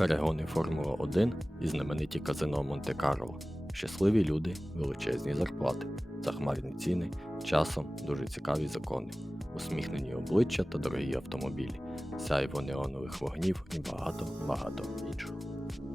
Перегони Формула 1 і знамениті казино Монте-Карло. Щасливі люди, величезні зарплати, захмарні ціни, часом дуже цікаві закони, усміхнені обличчя та дорогі автомобілі, сяйво неонових вогнів і багато-багато іншого.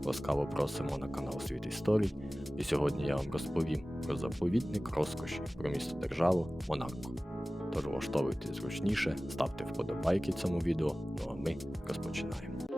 Ласкаво просимо на канал Світ Історій, і сьогодні я вам розповім про заповідник розкоші, про місто державу Монако. Тож влаштовуйтесь зручніше, ставте вподобайки цьому відео, ну а ми розпочинаємо.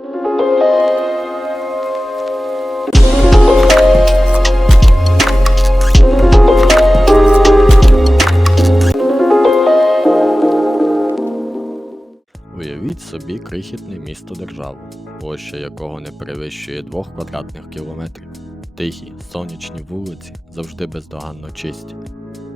Крихітне місто державу, площа якого не перевищує 2 квадратних кілометрів. Тихі, сонячні вулиці, завжди бездоганно чисті.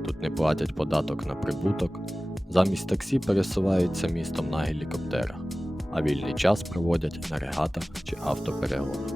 Тут не платять податок на прибуток, замість таксі пересуваються містом на гелікоптерах, а вільний час проводять на регатах чи автоперегонах.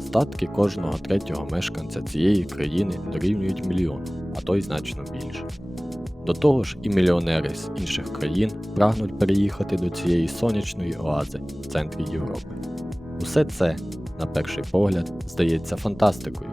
Статки кожного третього мешканця цієї країни дорівнюють мільйону, а то й значно більше. До того ж, і мільйонери з інших країн прагнуть переїхати до цієї сонячної оази в центрі Європи. Усе це, на перший погляд, здається фантастикою,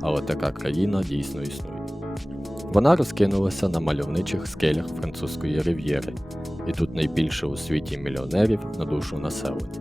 але така країна дійсно існує. Вона розкинулася на мальовничих скелях французької рив'єри, і тут найбільше у світі мільйонерів на душу населення.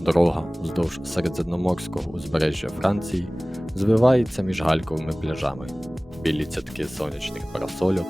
Дорога вздовж середземноморського узбережжя Франції звивається між гальковими пляжами, білі цятки сонячних парасольок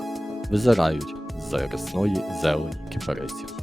визирають з-за рясної зелені кипарисів.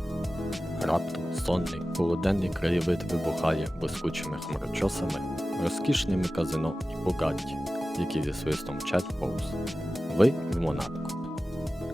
Раптом сонний полуденний краєвид вибухає блискучими хмарочосами, розкішними казино і бугатті, які зі свистом мчать повз. Ви в Монако.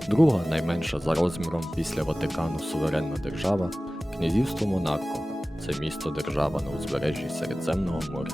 Друга найменша за розміром після Ватикану суверенна держава князівство Монако це місто держава на узбережжі Середземного моря.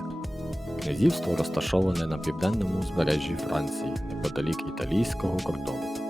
Князівство розташоване на південному узбережжі Франції неподалік італійського кордону.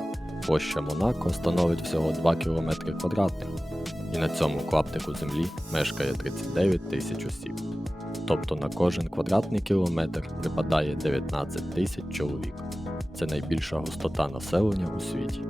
Площа Монако становить всього 2 км квадратних, і на цьому клаптику землі мешкає 39 тисяч осіб. Тобто на кожен квадратний кілометр припадає 19 тисяч чоловік. Це найбільша густота населення у світі.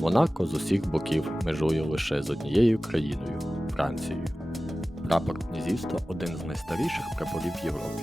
Монако з усіх боків межує лише з однією країною Францією. Прапор князівства один з найстаріших прапорів Європи.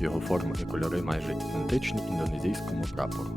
Його форми і кольори майже ідентичні індонезійському прапору.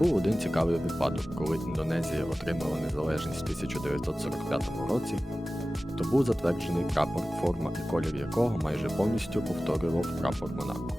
Був один цікавий випадок, коли Індонезія отримала незалежність в 1945 році, то був затверджений прапор, форма і колір якого майже повністю повторював прапор Монако.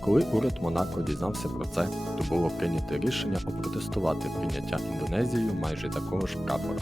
Коли уряд Монако дізнався про це, то було прийнято рішення опротестувати прийняття Індонезією майже такого ж прапора.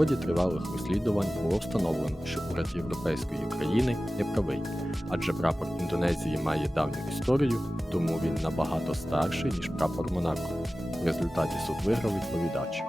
Ході тривалих розслідувань було встановлено, що уряд європейської країни є правий, адже прапор Індонезії має давню історію, тому він набагато старший, ніж прапор Монако. В результаті суд виграв відповідач.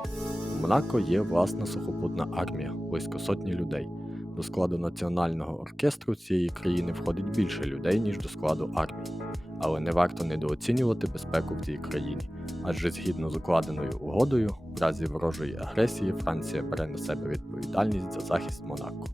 У Монако є власна сухопутна армія, близько сотні людей. До складу національного оркестру цієї країни входить більше людей, ніж до складу армії. Але не варто недооцінювати безпеку в цій країні, адже згідно з укладеною угодою, в разі ворожої агресії Франція бере на себе відповідальність за захист Монако.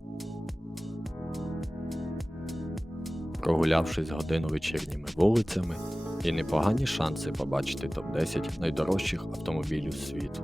Прогулявшись годину вечірніми вулицями, є непогані шанси побачити топ-10 найдорожчих автомобілів світу.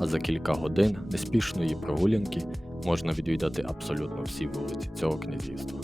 А за кілька годин неспішної прогулянки можна відвідати абсолютно всі вулиці цього князівства.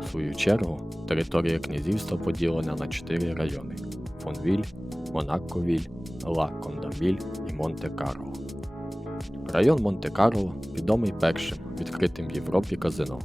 В свою чергу, територія князівства поділена на чотири райони: Фонвіль, Монакковіль, Ла Кондаміль і Монте-Карло. Район Монте-Карло відомий першим відкритим в Європі казино.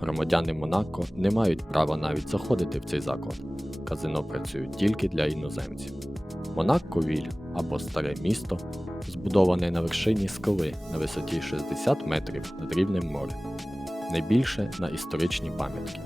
Громадяни Монако не мають права навіть заходити в цей заклад. Казино працюють тільки для іноземців. Монакковіль або Старе місто збудоване на вершині скали на висоті 60 метрів над рівнем моря, найбільше на історичні пам'ятки.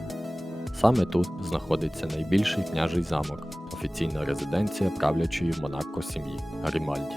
Саме тут знаходиться найбільший княжий замок, офіційна резиденція правлячої Монако сім'ї Гарімальді.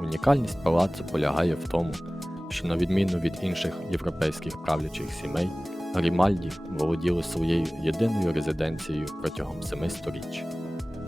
Унікальність палацу полягає в тому, що на відміну від інших європейських правлячих сімей, Гарімальді володіли своєю єдиною резиденцією протягом семи сторіч.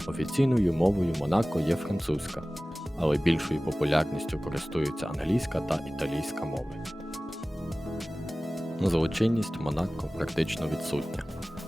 Офіційною мовою Монако є французька, але більшою популярністю користуються англійська та італійська мови. Злочинність Монако практично відсутня,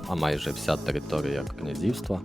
а майже вся територія князівства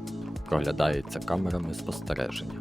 проглядається камерами спостереження.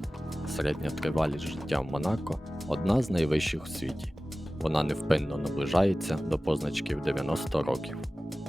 Середня тривалість життя в Монако одна з найвищих у світі. Вона невпинно наближається до позначків 90 років.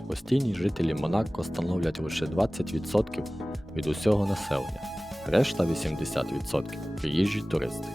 Постійні жителі Монако становлять лише 20% від усього населення, решта 80% приїжджі туристи.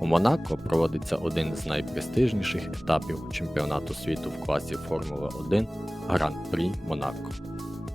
У Монако проводиться один з найпрестижніших етапів чемпіонату світу в класі Формули 1 Гран-прі Монако.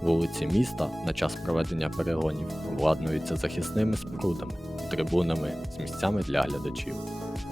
Вулиці міста на час проведення перегонів обладнуються захисними спорудами, трибунами з місцями для глядачів,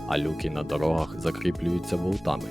а люки на дорогах закріплюються болтами.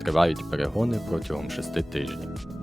Тривають перегони протягом шести тижнів.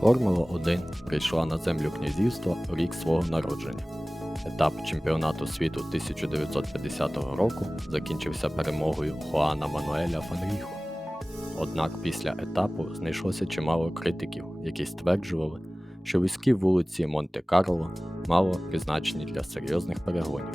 Формула 1 прийшла на землю князівства у рік свого народження. Етап чемпіонату світу 1950 року закінчився перемогою Хуана Мануеля Фанріхо. Однак після етапу знайшлося чимало критиків, які стверджували, що вузькі вулиці Монте-Карло мало призначені для серйозних перегонів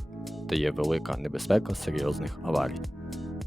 та є велика небезпека серйозних аварій.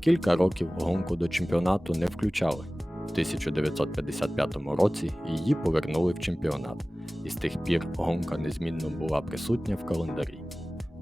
Кілька років гонку до чемпіонату не включали. В 1955 році її повернули в чемпіонат, і з тих пір гонка незмінно була присутня в календарі.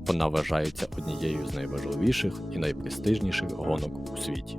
Вона вважається однією з найважливіших і найпрестижніших гонок у світі.